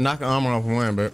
Knock the armor off one, but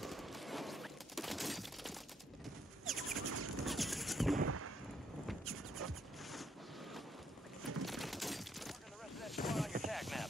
Marking the rest of that squad on your tac map.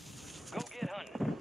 Go get hunting.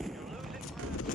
You're losing ground.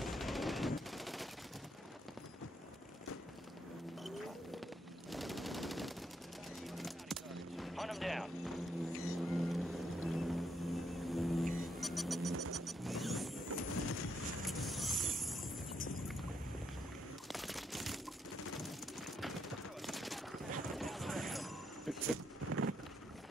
Hunt him down.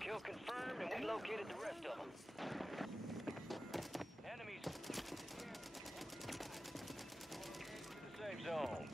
Kill confirmed, and we located the rest of them. Enemies. To the safe zone.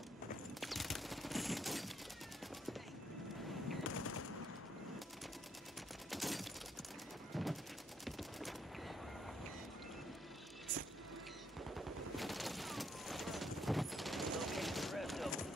Located the rest of them.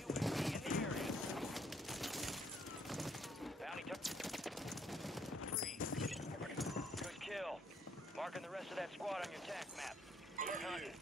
UAV in the area. Bounty target. Three. Good kill. Marking the rest of that squad on your tac map. Get hunting.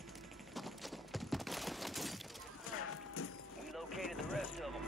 We located the rest of them.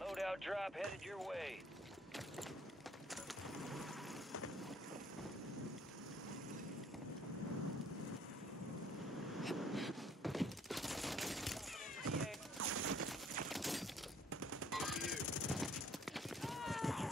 Loadout drop headed your way.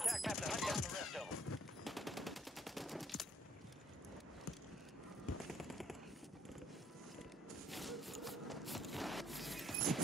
Tac map to hunt down the rest of them.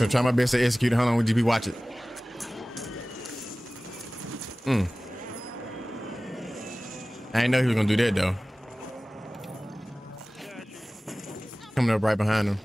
I'm try my best to execute. How long would you be watching? Mm. I didn't know he was gonna do that though. Coming up right behind him.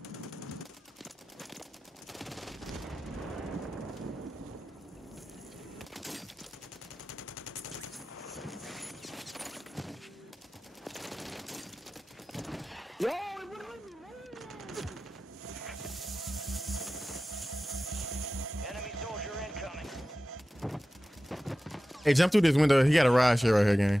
Hey, jump through this window. He got a ride share right here, gang.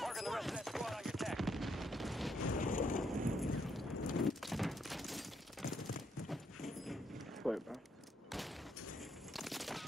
Marking the rest of that squad on your tac. Wait, bro.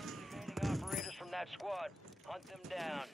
Remaining operators from that squad. Hunt them down.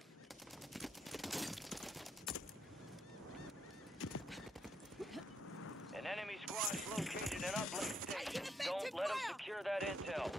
An enemy squad in uplink station. Don't let them secure that intel.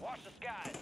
Watch the skies.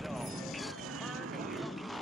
Zone. Confirmed and we locate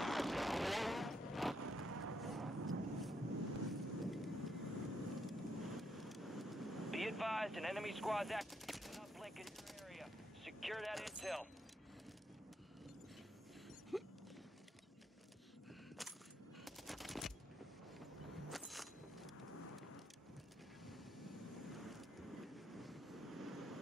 Be advised, an enemy squad's active in uplink in your area. Secure that intel.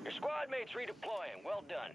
Your squad mates redeploying. Well done.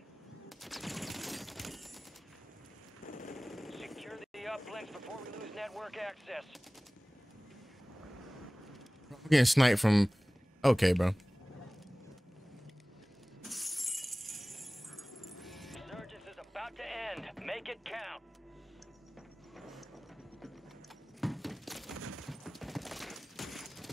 Secure the uplinks before we lose network access. I'm getting sniped from. Okay, bro.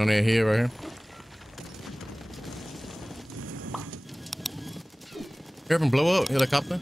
Down there, here, right here. Hear him blow up, helicopter.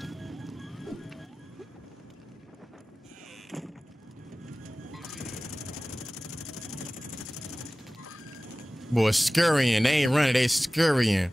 Boy, scurrying. They ain't running, they scurrying.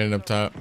Heading up top.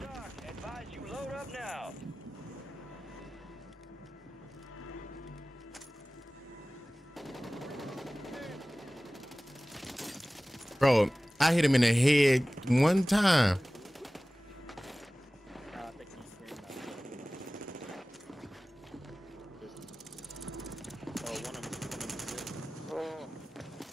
Bro, I hit him in the head one time.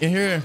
In here.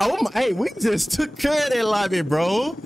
Oh my! Hey, we just took care of that lobby, bro.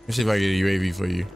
Let me see if I get a UAV for you.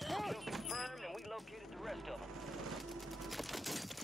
Confirmed, and we located the rest of them.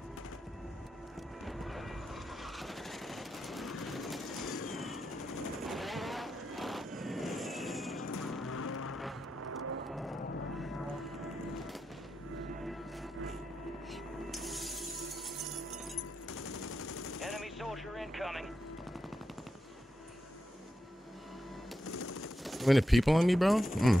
When many people on me, bro? Mm.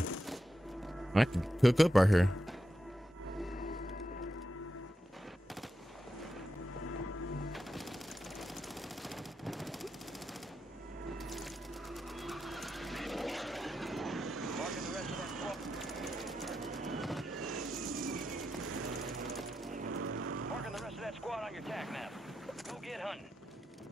I can cook up right here.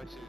Удачи!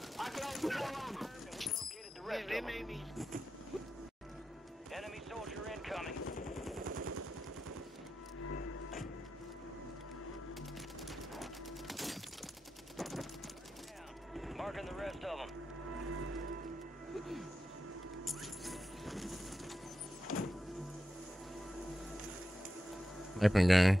Weapon guy.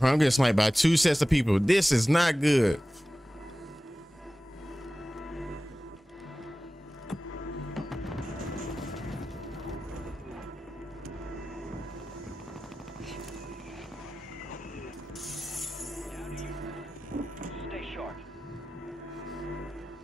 I'm getting sniped by two sets of people. This is not good.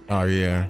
Oh yeah.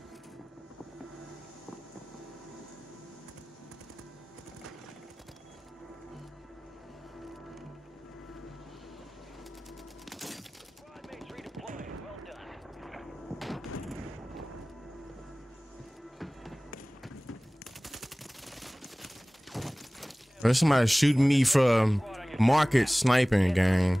There's somebody shooting me from market sniping gang.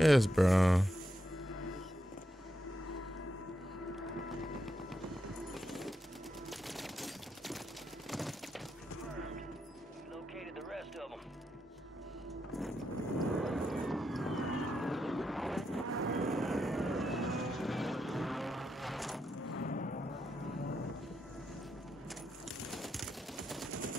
Yes, bro.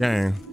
Game.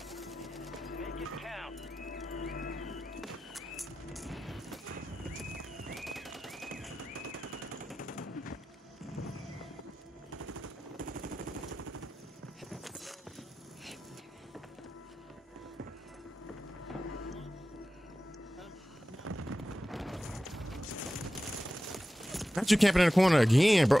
you camping in the corner again, bro?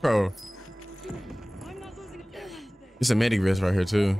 Bro. It's a medic risk right here too.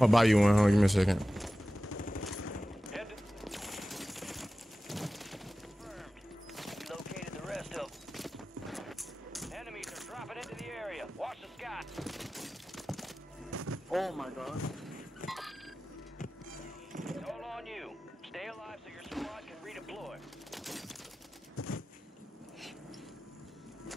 I'll buy you one, hold on, give me a second.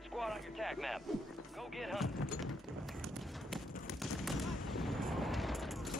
That squad on your tac map. Go get hunting.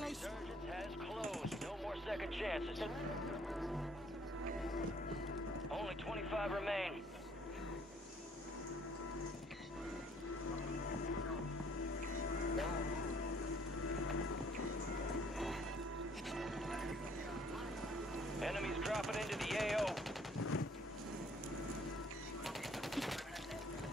Resurgence has closed. No more second chances. Only 25 remain.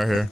Here.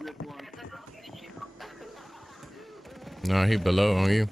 Red one. No, he below on you.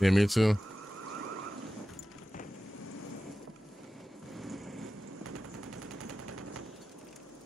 Yeah, me too.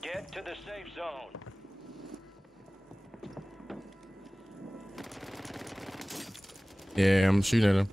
Get to the safe zone. Yeah, I'm shooting at him.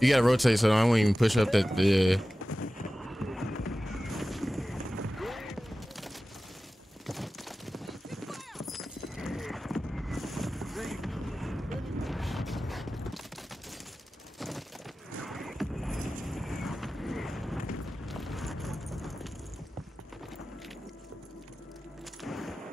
You gotta rotate so I won't even push up that. Yeah.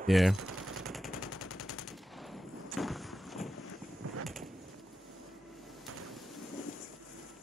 Yeah.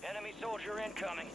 Enemy soldier incoming.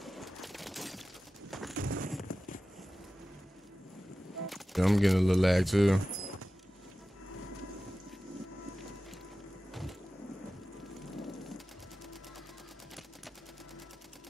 Yeah, I'm getting a little lag too.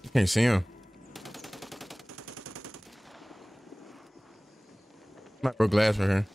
You can't see him. Might broke glass for her.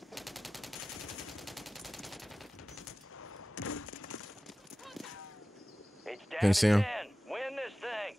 Can't see him. 10. Win this thing.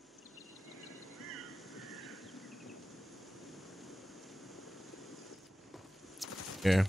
Yeah.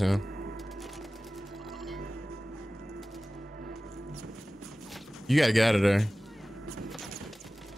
Him. You gotta get out of there.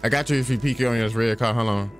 I got you if you peek on this red car. Hold on.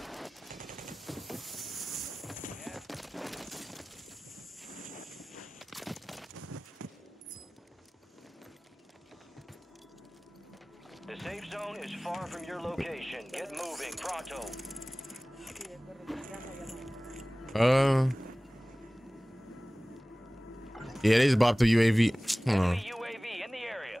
They the UAV. Hold on. UAV in the area.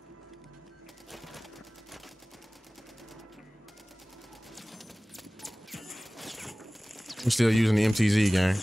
I'm still using the MTZ gang.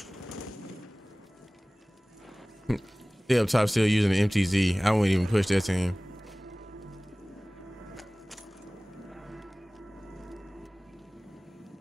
They up top still using the MTZ. I wouldn't even push that team.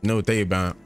Know what they about.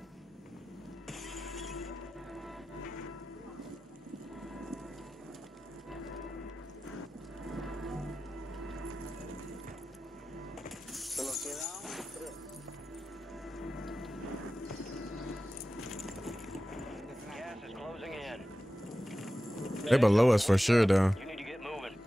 In. They below us for sure though. You need to get moving.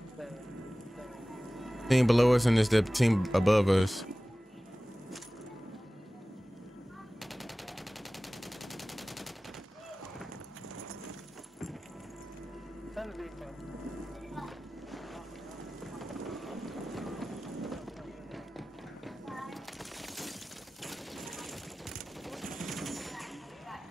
Team below us and this the team above us.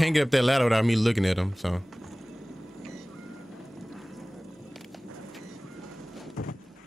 Can't get up that ladder without me looking at him, so.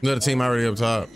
Another team already up top.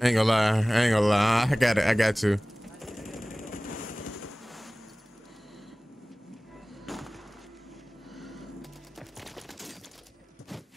I ain't gonna lie. I ain't gonna lie. I got it. I got you.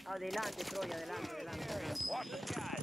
Adelante, Troy, adelante, adelante.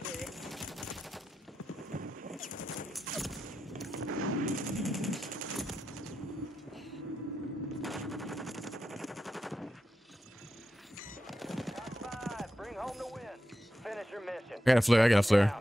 I got a flare. I got a flare.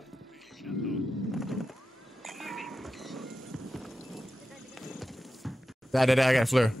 Da, da, I got a flare.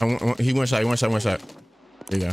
I want- I want- he one shot. He one shot. One shot. There you go.